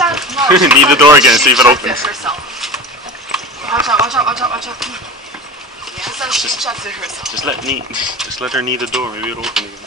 that? No, Need the door again, she see if it checked opens. herself. Watch out! Watch out! Watch out! Watch out! She said she checked it herself. Just let me, just let her need the door. Maybe it'll open again.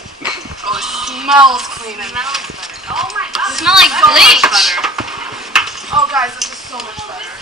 Oh, it smells clean in better. Oh my god. It smells like so much bleach. better. Oh, guys, this is so much better.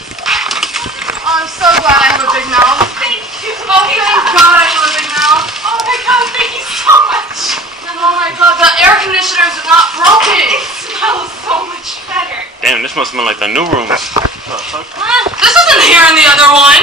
Oh, I'm so glad I have a big mouth. Thank you. Oh, thank God I have a big mouth. Oh my god, thank you so much. And Oh my God, the air conditioners are not broken. It smells so much better. Damn, this must smell like the new room. This isn't here in the other one.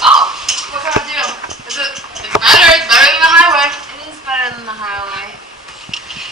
Oh, what can I do? Is it? It's better. It's better than the highway. It is better than the highway.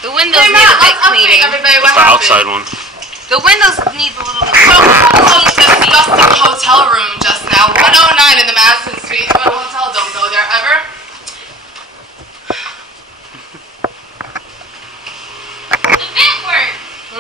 The windows Hey need a bit cleaning. everybody. What The happened? outside one. The windows need a little bit. So we had some disgusting hotel room just now. 109 in the Madison Suite Hotel. Don't go there ever.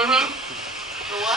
Mm-hmm.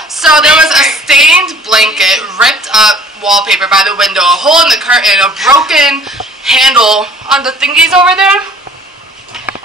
So there was a stained blanket, ripped up wallpaper by the window, a hole in the curtain, a broken handle on the thingies over there.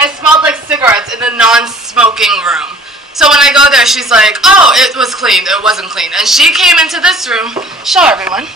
It smelled like cigarettes in the non-smoking room. So when I go there, she's like, "Oh, it was cleaned. It wasn't clean." And she came into this room. Show everyone.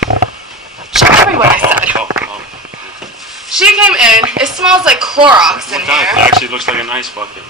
Show everyone. I said. Oh, oh. She came in. It smells like Clorox in It does. It here. actually looks like a nice bucket.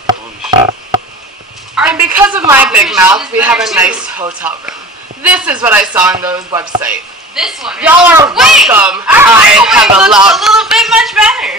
Holy shit. And because of my big mouth, we have a too. nice hotel room. This is what I saw on those websites. This one. Y'all are Wait, welcome. Our I have a looks lot. a little bit much better.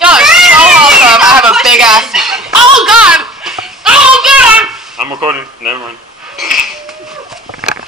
Y'all are so welcome. I have a big ass. Oh God! Oh God! I'm recording. Never mind.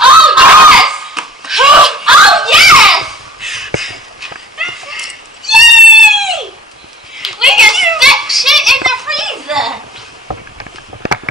Oh yes! Oh yes! Yay! We can stick shit in the freezer.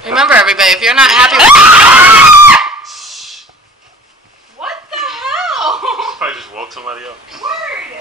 Remember, everybody, if you're not happy with What the hell? Probably just woke somebody up. Word.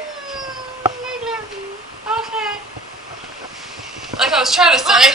Mm, okay. Like I was trying to say.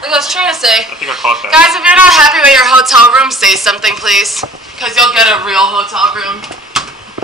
Like I was trying to say. I think I caught that. Guys, if you're not happy with your hotel room, say something, please. Because you'll get a real hotel room.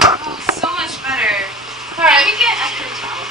Oh, so much better. Alright. Can we get a towel?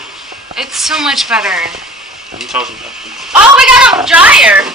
It's so much better. Let me tell you that. Oh, we got a dryer.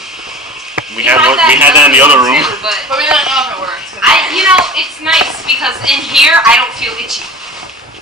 We had one, we had that in the other room. Too, but But we don't know if it works. 'cause I, you know, it's nice because in here I don't feel itchy.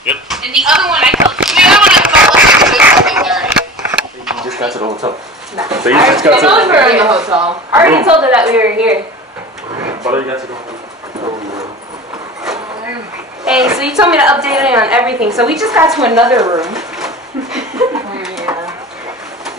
Yep. In the other one I felt The other one I felt like it was something dirty. You just got to the hotel. No. So you just got I to. her in the hotel. I already told her that we were here. But you got to go. Oh, hey, so you told me to update you on everything. So we just got to another room. Oh,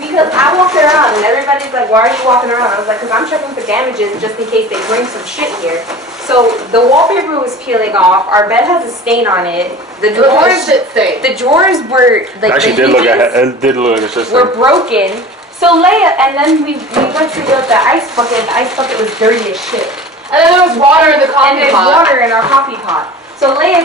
because I walked around and everybody's like, why are you walking around? I was like, because I'm checking for damages just in case they bring some shit here. So the wallpaper was peeling off. Our bed has a stain on it. The drawers, stain. the drawers were like Actually, the did look hinges at it did look at this were broken. So Leia, and then we, we went to the, the ice bucket. The ice bucket was dirty as shit. And then there was water in the coffee. and coffee there's pot. water in our coffee pot. So Leia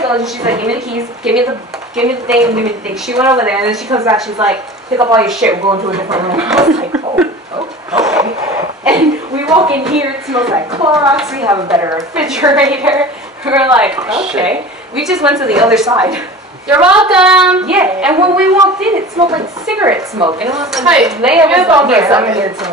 goes and she's like, give me the keys, give me the, give me the thing, give me the thing. She went over there and then she comes back. She's like, pick up all your shit. We're going to a different room. I was like, oh, oh, okay. And we walk in here. It smells like Clorox. We have a better refrigerator. We're like, oh, okay. We just went to the other side. You're welcome. Yeah, and when we walked in, it smelled like cigarette smoke, and it was like, Hey, like Leia was me a phone like, "Here, let me second." give it to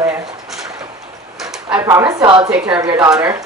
Leia." I promise you I'll take care of your daughter.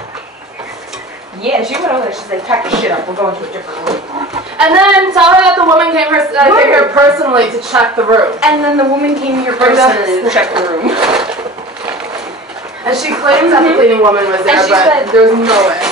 Yeah, she went over there. She's like, "Pack your shit up. We're going to a different room." And then tell her that the woman came her, uh, came here personally to check the room. And then the woman came here personally to check the room. And she claims that the cleaning woman was there, she but said- there's no way.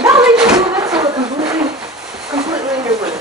No, they just moved it to a completely, completely new room.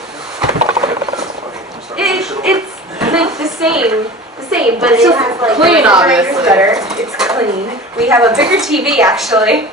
It, it's like the same, the same, but it has like clean, the obviously. better. It's clean. We have a bigger TV actually,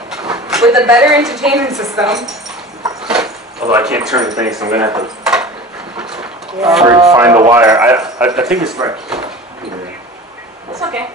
with a better entertainment system. Although I can't turn the thing, so I'm gonna have to fr- find the wire. I, I I think it's right. It's okay.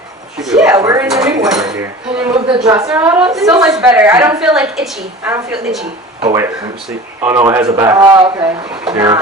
Yeah, we're in the new one. Right here. Can you move the dresser out of this? So much better. I don't feel like itchy. I don't feel itchy. Oh wait, let me see. Oh no, it has a back. Oh, okay. Here.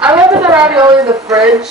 I'm gonna put the ravioli in the fridge.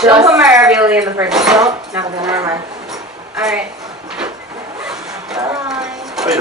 Don't Just put my ravioli in the fridge. Don't? No, okay, never mind. Alright. Bye.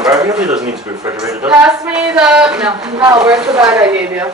Wait, ravioli doesn't need to be refrigerated, does it? pass me the. No. No, where's the bag I gave you?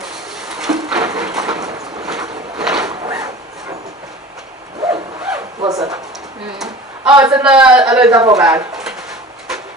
Listen. Oh, it's in the other duffel bag.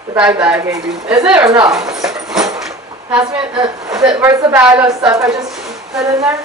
The bag that I gave you. Is it or no? Pass me. Uh, is it, where's the bag of stuff I just put in there?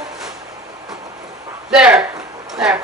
There. There.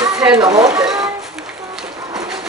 Just hand the whole thing.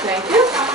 Thank you.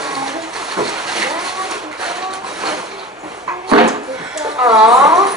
Aww.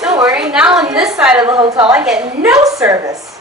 Don't worry, now on this side of the hotel, I get no service.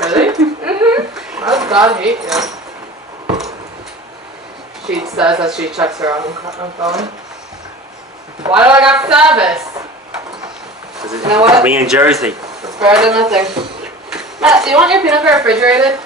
Really? Mm-hmm. Oh God, hate you. She says as she checks her own phone. Why do I got service? 'Cause it's You know what? Me in Jersey. It's better than nothing. Matt, do you want your peanut butter refrigerated?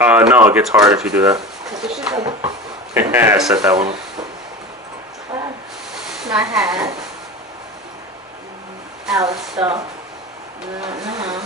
Uh, no, it gets hard if you do that. That's what she said. I set that one. My hat. Alex stuff. No, no.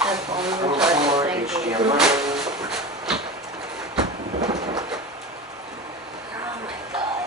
Headphones and charger. Thank you. Oh my god.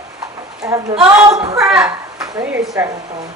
I have no Oh crap! Why are you starting my phone?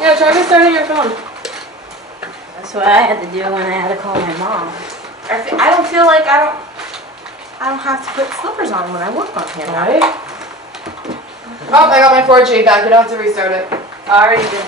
Yeah, try restarting your phone. That's what I had to do when I had to call my mom. I, fe- I don't feel like I don't. I don't have to put slippers on when I work on him. Right? Oh, I got my 4G back. You don't have to restart it. I already did.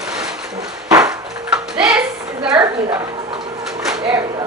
This is the Irving though. There we go.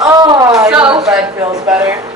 Oh, So- your bed feels better.